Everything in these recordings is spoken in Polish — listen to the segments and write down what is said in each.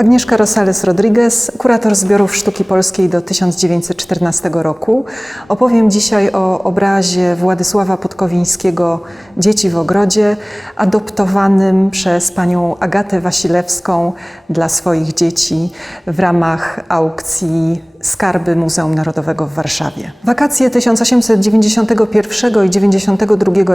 Agnieszka Rosales Rodriguez, kurator zbiorów sztuki polskiej do 1914 roku. Opowiem dzisiaj o obrazie Władysława Podkowińskiego Dzieci w ogrodzie, adoptowanym przez panią Agatę Wasilewską dla swoich dzieci w ramach aukcji Skarby Muzeum Narodowego w Warszawie. Wakacje 1891 i 92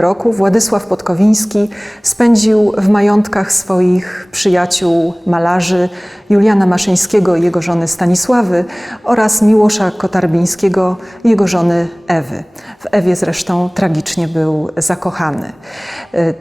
roku Władysław Podkowiński spędził w majątkach swoich przyjaciół malarzy Juliana Maszyńskiego i jego żony Stanisławy oraz Miłosza Kotarbińskiego i jego żony Ewy. W Ewie zresztą tragicznie był zakochany.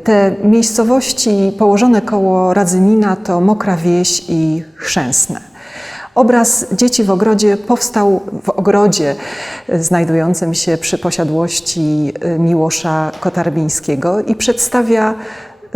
Te miejscowości położone koło Radzymina to Mokra Wieś i Chrzęsne. Obraz Dzieci w ogrodzie powstał w ogrodzie znajdującym się przy posiadłości Miłosza Kotarbińskiego i przedstawia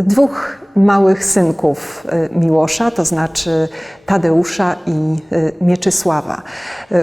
dwóch małych synków Miłosza, to znaczy Tadeusza i Mieczysława.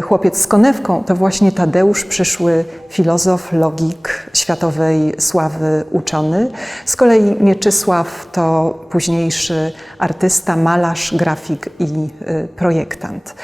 Chłopiec z konewką to właśnie Tadeusz, przyszły filozof, logik światowej sławy uczony. Z kolei Mieczysław to późniejszy artysta, malarz, grafik i projektant.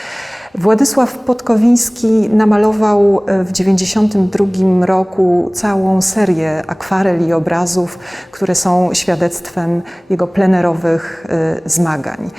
Władysław Podkowiński namalował w 1992 roku całą serię akwarel i obrazów, które są świadectwem jego plenerowych zmagań.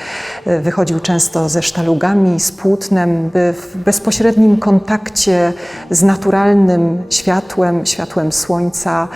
Wychodził często ze sztalugami, z płótnem, by w bezpośrednim kontakcie z naturalnym światłem, światłem słońca,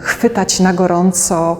chwytać na gorąco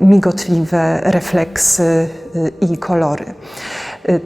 migotliwe refleksy i kolory.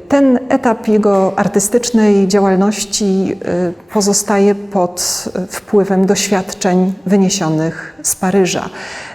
Ten etap jego artystycznej działalności pozostaje pod wpływem doświadczeń wyniesionych z Paryża,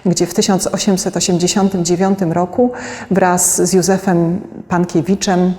gdzie w 1889 roku wraz z Józefem Pankiewiczem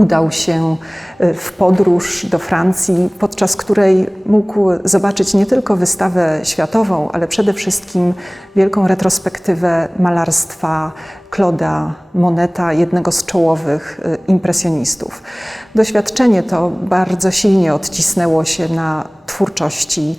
udał się w podróż do Francji, podczas której mógł zobaczyć nie tylko wystawę światową, ale przede wszystkim wielką retrospektywę malarstwa Claude'a Moneta, jednego z czołowych impresjonistów. Doświadczenie to bardzo silnie odcisnęło się na twórczości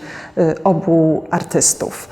obu artystów.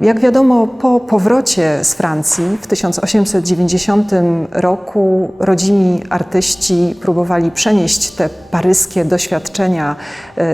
Jak wiadomo, po powrocie z Francji w 1890 roku rodzimi artyści próbowali przenieść te paryskie doświadczenia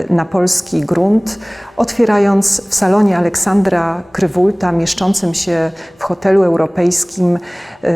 na polski grunt, otwierając w salonie Aleksandra Krywulta, mieszczącym się w hotelu europejskim,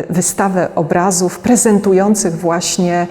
wystawę obrazów prezentujących właśnie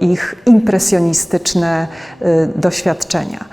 ich impresjonistyczne doświadczenia.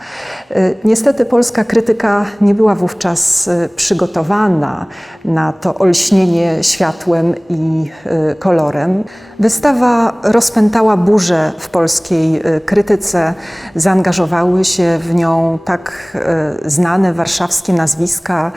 Niestety polska krytyka nie była wówczas przygotowana na to olśnienie światłem i kolorem. Wystawa rozpętała burzę w polskiej krytyce. Zaangażowały się w nią tak znane warszawskie nazwiska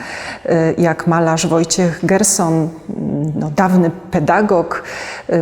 jak malarz Wojciech Gerson, no, dawny pedagog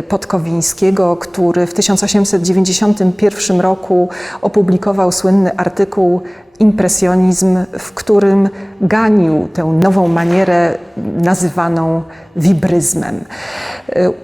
Podkowińskiego, który w 1891 roku opublikował słynny artykuł impresjonizm, w którym ganił tę nową manierę nazywaną wibryzmem.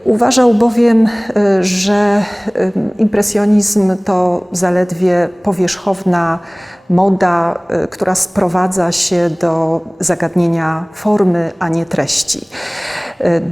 Uważał bowiem, że impresjonizm to zaledwie powierzchowna moda, która sprowadza się do zagadnienia formy, a nie treści,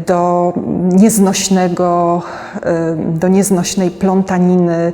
do nieznośnego, do nieznośnej plątaniny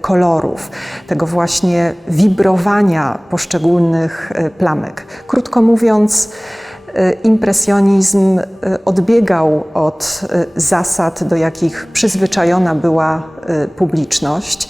kolorów, tego właśnie wibrowania poszczególnych plamek. Krótko mówiąc, impresjonizm odbiegał od zasad, do jakich przyzwyczajona była publiczność,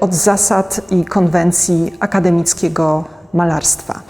od zasad i konwencji akademickiego malarstwa,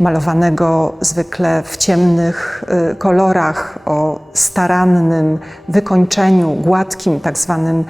malowanego zwykle w ciemnych kolorach, o starannym wykończeniu, gładkim, tak zwanym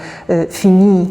fini,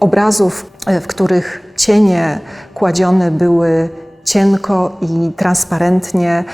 obrazów, w których cienie kładzione były cienko i transparentnie,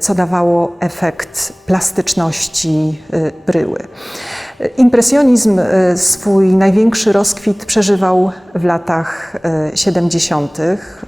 co dawało efekt plastyczności bryły. Impresjonizm swój największy rozkwit przeżywał w latach 70.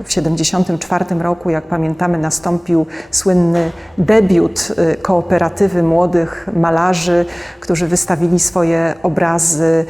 W 74 roku, jak pamiętamy, nastąpił słynny debiut kooperatywy młodych malarzy, którzy wystawili swoje obrazy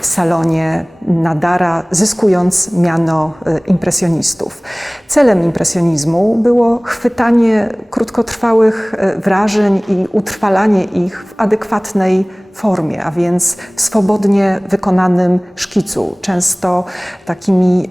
w salonie Nadara, zyskując miano impresjonistów. Celem impresjonizmu było chwytanie krótkotrwałych wrażeń i utrwalanie ich w adekwatnej formie, a więc w swobodnie wykonanym szkicu, często takimi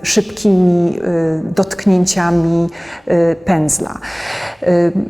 y, szybkimi y, dotknięciami y, pędzla.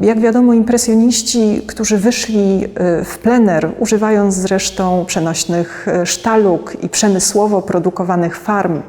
Jak wiadomo, impresjoniści, którzy wyszli w plener, używając zresztą przenośnych sztaluk i przemysłowo produkowanych farm,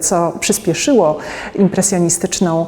co przyspieszyło impresjonistyczną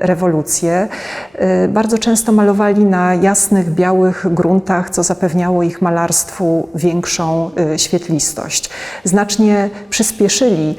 rewolucję, bardzo często malowali na jasnych, białych gruntach, co zapewniało ich malarstwu większą świetlistość. Znacznie przyspieszyli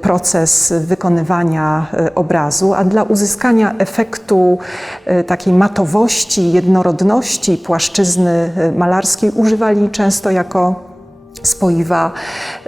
proces wykonywania obrazu, a dla uzyskania efektu takiej matowości, jednorodności płaszczyzny malarskiej używali często jako spoiwa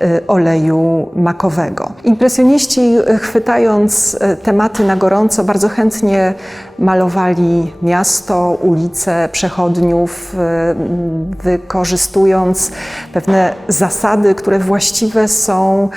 y, oleju makowego. Impresjoniści, y, chwytając y, tematy na gorąco, bardzo chętnie malowali miasto, ulice, przechodniów, wykorzystując pewne zasady, które właściwe są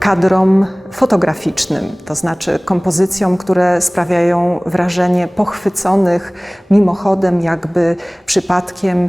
kadrom fotograficznym, to znaczy kompozycjom, które sprawiają wrażenie pochwyconych mimochodem, jakby przypadkiem,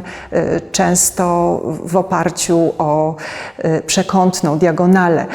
często w oparciu o e, przekątną, diagonalę.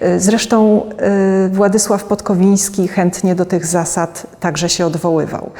E, zresztą e, Władysław Podkowiński chętnie do tych zasad także się odwoływał.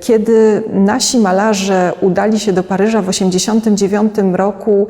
Kiedy nasi malarze udali się do Paryża w 1989 roku,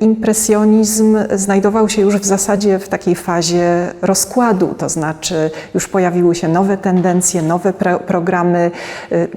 impresjonizm znajdował się już w zasadzie w takiej fazie rozkładu, to znaczy już pojawiły się nowe tendencje, nowe programy,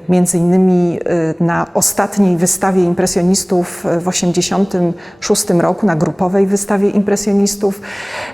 między innymi na ostatniej wystawie impresjonistów w 1986 1996 roku na grupowej wystawie impresjonistów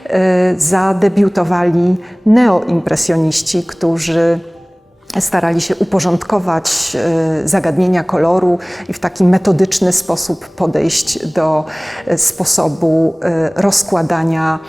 e, zadebiutowali neoimpresjoniści, którzy starali się uporządkować zagadnienia koloru i w taki metodyczny sposób podejść do sposobu rozkładania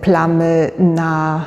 plamy na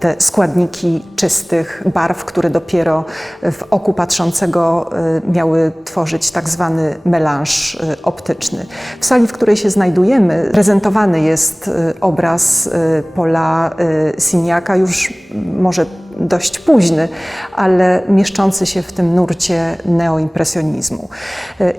te składniki czystych barw, które dopiero w oku patrzącego miały tworzyć tak zwany melanż optyczny. W sali, w której się znajdujemy, prezentowany jest obraz Pola Siniaka już może dość późny, ale mieszczący się w tym nurcie neoimpresjonizmu.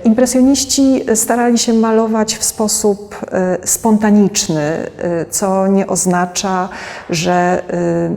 Impresjoniści starali się malować w sposób spontaniczny, e, nie oznacza, że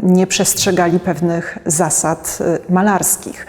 nie przestrzegali pewnych zasad malarskich,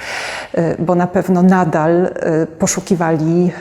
bo na pewno nadal poszukiwali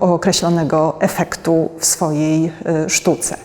określonego efektu w swojej sztuce.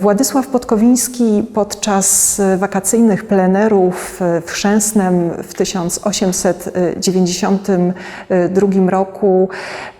Władysław Podkowiński podczas wakacyjnych plenerów w Chrzęsnem w 1892 roku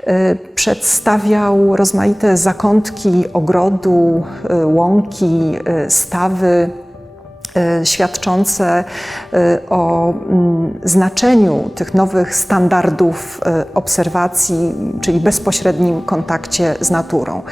e, przedstawiał rozmaite zakątki ogrodu, e, łąki, e, stawy E, świadczące e, o mm, znaczeniu tych nowych standardów e, obserwacji, czyli bezpośrednim kontakcie z naturą.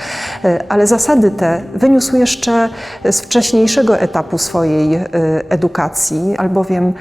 Ale zasady te wyniósł jeszcze z wcześniejszego etapu swojej edukacji, albowiem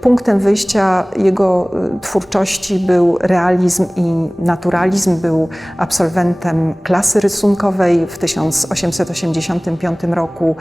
punktem wyjścia jego twórczości był realizm i naturalizm. Był absolwentem klasy rysunkowej. W 1885 roku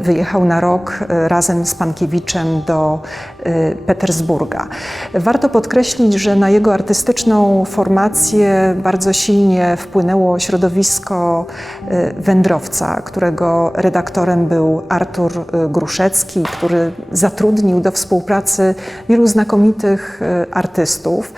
wyjechał na rok rok e, razem z Pankiewiczem do e, Petersburga. Warto podkreślić, że na jego artystyczną formację bardzo silnie wpłynęło środowisko e, wędrowca, którego redaktorem był Artur Gruszecki, który zatrudnił do współpracy wielu znakomitych artystów.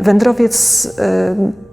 Wędrowiec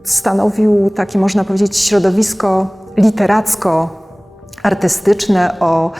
stanowił takie, można powiedzieć, środowisko literacko artystyczne, o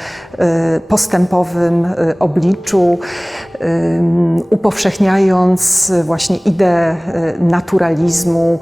y, postępowym y, obliczu, y, upowszechniając właśnie ideę naturalizmu,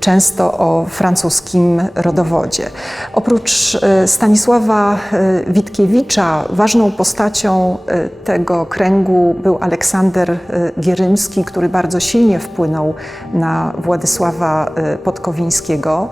często o francuskim rodowodzie. Oprócz Stanisława Witkiewicza, ważną postacią tego kręgu był Aleksander Gierymski, który bardzo silnie wpłynął na Władysława Podkowińskiego.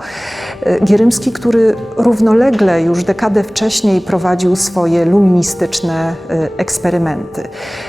Gierymski, który równolegle już dekadę wcześniej prowadził swoje luministyczne y, eksperymenty.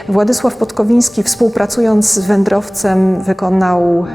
Władysław Podkowiński, współpracując z wędrowcem, wykonał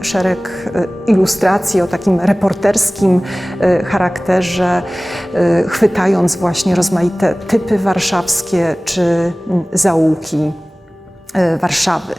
y, szereg y, ilustracji o takim reporterskim charakterze, chwytając właśnie rozmaite typy warszawskie czy mm, zaułki Warszawy.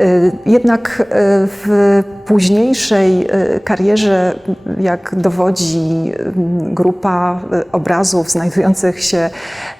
Y, Jednak y, w późniejszej y, karierze, jak dowodzi grupa obrazów znajdujących się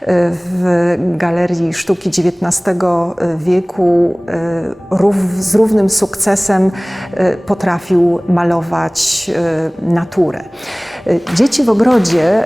w Galerii Sztuki XIX wieku, z równym sukcesem potrafił malować naturę. Dzieci w ogrodzie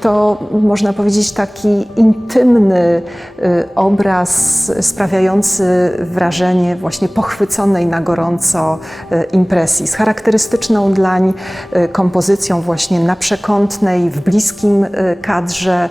to można powiedzieć taki intymny y, obraz sprawiający wrażenie właśnie pochwyconej na gorąco y, impresji z charakterystyczną dlań y, kompozycją właśnie na przekątnej, w bliskim kadrze,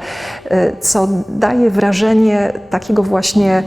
co daje wrażenie takiego właśnie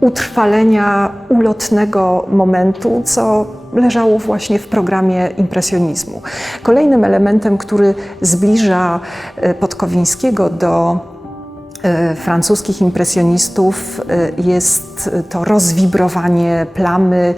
utrwalenia ulotnego momentu, co leżało właśnie w programie impresjonizmu. Kolejnym elementem, który zbliża e, Podkowińskiego do e, francuskich impresjonistów e, jest to rozwibrowanie plamy,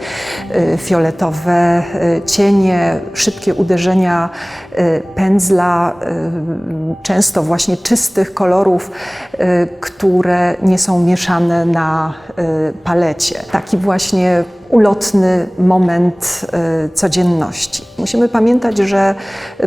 fioletowe cienie, szybkie uderzenia pędzla, często właśnie czystych kolorów, które nie są mieszane na palecie. Taki właśnie ulotny moment e, codzienności. Musimy pamiętać, że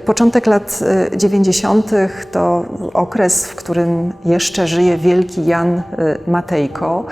początek lat e, 90. to okres, w którym jeszcze żyje wielki Jan e, Matejko,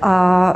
a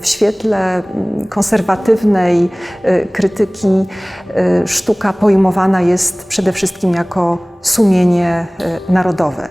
w świetle mm, konserwatywnej krytyki sztuka pojmowana jest przede wszystkim jako sumienie e, narodowe.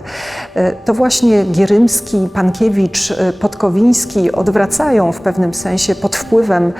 E, To właśnie Gierymski, Pankiewicz, e, Podkowiński odwracają w pewnym sensie pod wpływem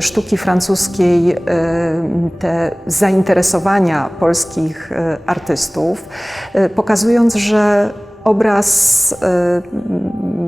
sztuki francuskiej te zainteresowania polskich artystów, pokazując, że obraz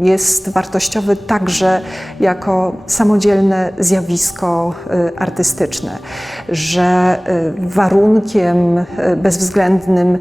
jest wartościowy także jako samodzielne zjawisko e, artystyczne, że e, warunkiem e, bezwzględnym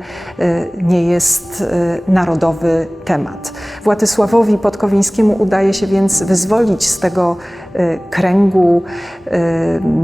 nie jest narodowy temat. Władysławowi Podkowińskiemu udaje się więc wyzwolić z tego kręgu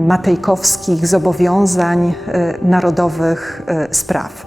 matejkowskich zobowiązań narodowych spraw.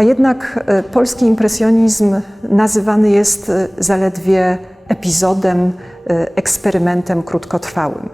A jednak e, polski impresjonizm nazywany jest e, zaledwie epizodem, e, eksperymentem krótkotrwałym.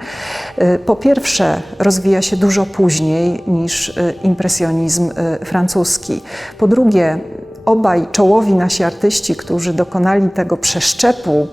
Po pierwsze, rozwija się dużo później niż impresjonizm francuski. Po drugie, obaj czołowi nasi artyści, którzy dokonali tego przeszczepu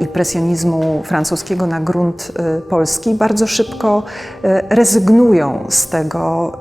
impresjonizmu francuskiego na grunt e, polski, bardzo szybko e, rezygnują z tego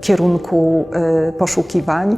kierunku poszukiwań.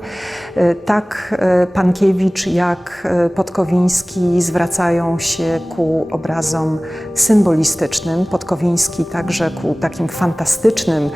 Tak Pankiewicz jak Podkowiński zwracają się ku obrazom symbolistycznym, Podkowiński także ku takim fantastycznym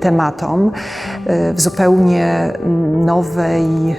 tematom w zupełnie mm, nowej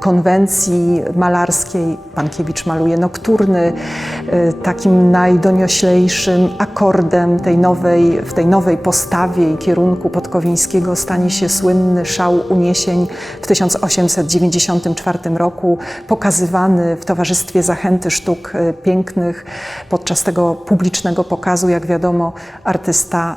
konwencji malarskiej. Pankiewicz maluje nokturny, e, takim najdonioślejszym akordem tej nowej, w tej nowej postawie i kierunku Podkowińskiego stanie się słynny szał uniesień w 1894 roku, pokazywany w Towarzystwie Zachęty Sztuk e, Pięknych. Podczas tego publicznego pokazu, jak wiadomo, artysta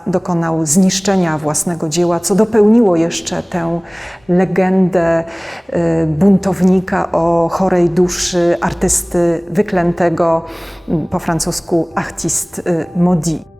dokonał zniszczenia własnego dzieła, co dopełniło jeszcze tę legendę buntownika o chorej duszy, artysty wyklętego, m, po francusku artiste e, maudit.